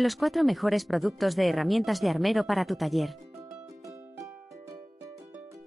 Los cuatro mejores productos de herramientas de armero para tu taller.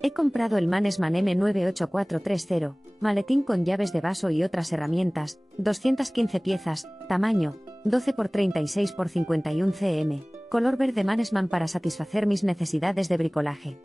He comprado el Manesman M98430, maletín con llaves de vaso y otras herramientas, 215 piezas, tamaño, 12 x 36 x 51 cm, color verde Manesman para satisfacer mis necesidades de bricolaje.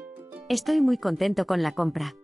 Estoy muy contento con la compra.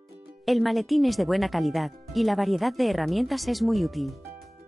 El maletín es de buena calidad, y la variedad de herramientas es muy útil.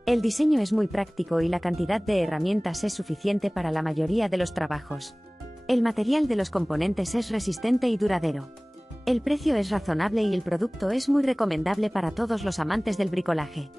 El diseño es muy práctico y la cantidad de herramientas es suficiente para la mayoría de los trabajos. El material de los componentes es resistente y duradero. El precio es razonable y el producto es muy recomendable para todos los amantes del bricolaje.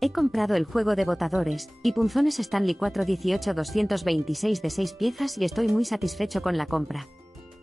He comprado el juego de botadores y punzones Stanley 418-226 de 6 piezas y estoy muy satisfecho con la compra.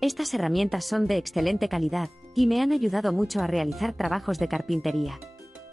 Estas herramientas son de excelente calidad y me han ayudado mucho a realizar trabajos de carpintería.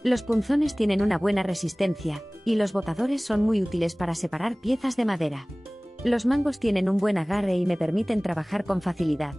Los punzones tienen una buena resistencia y los botadores son muy útiles para separar piezas de madera. Los mangos tienen un buen agarre y me permiten trabajar con facilidad.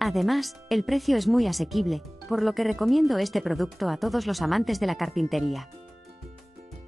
Además, el precio es muy asequible, por lo que recomiendo este producto a todos los amantes de la carpintería.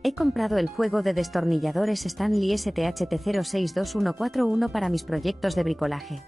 He comprado el juego de destornilladores Stanley STHT062141 para mis proyectos de bricolaje.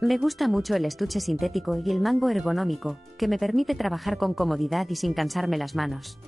Me gusta mucho el estuche sintético y el mango ergonómico, que me permite trabajar con comodidad y sin cansarme las manos.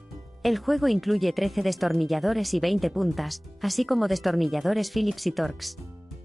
El juego incluye 13 destornilladores y 20 puntas, así como destornilladores Phillips y Torx.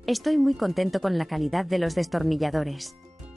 Estoy muy contento con la calidad de los destornilladores.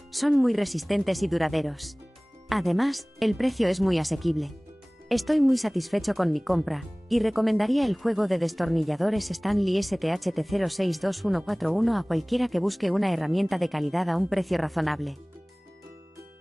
Son muy resistentes y duraderos. Además, el precio es muy asequible. Estoy muy satisfecho con mi compra, y recomendaría el juego de destornilladores Stanley STHT062141 a cualquiera que busque una herramienta de calidad a un precio razonable.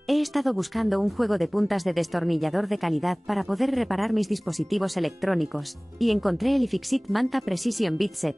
He estado buscando un juego de puntas de destornillador de calidad para poder reparar mis dispositivos electrónicos, y encontré el iFixit Manta Precision Bit Set,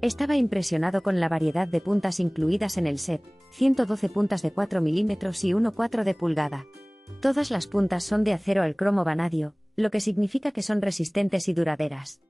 estaba impresionado con la variedad de puntas incluidas en el set, 112 puntas de 4 mm y 1,4 de pulgada. Todas las puntas son de acero al cromo vanadio, lo que significa que son resistentes y duraderas.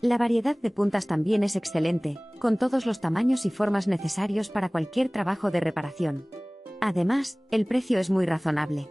La variedad de puntas también es excelente, con todos los tamaños y formas necesarios para cualquier trabajo de reparación. Además, el precio es muy razonable.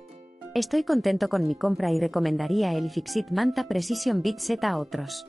Estoy contento con mi compra y recomendaría el Fixit Manta Precision Bit Set a otros.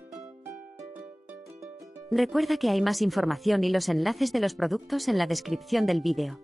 Recuerda que hay más información y los enlaces de los productos en la descripción del vídeo.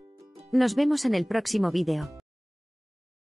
Nos vemos en el próximo vídeo.